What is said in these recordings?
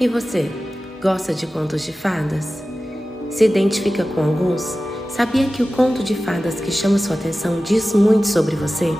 E você, gosta de contos de fadas? Se identifica com alguns? Sabia que o conto de fadas que chama sua atenção diz muito sobre você?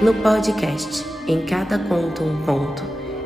No podcast Em Cada Conto um Conto,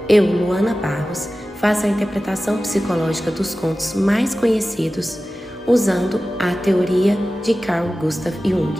eu, Luana Barros, faço a interpretação psicológica dos contos mais conhecidos usando a teoria de Carl Gustav Jung,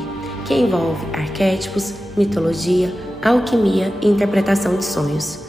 que envolve arquétipos, mitologia, alquimia e interpretação de sonhos.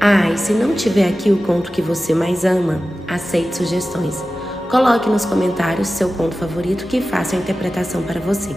Ah, e se não tiver aqui o conto que você mais ama, aceite sugestões. Coloque nos comentários seu conto favorito que faça a interpretação para você.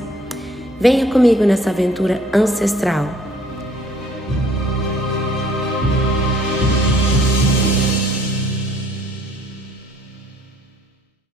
Venha comigo nessa aventura ancestral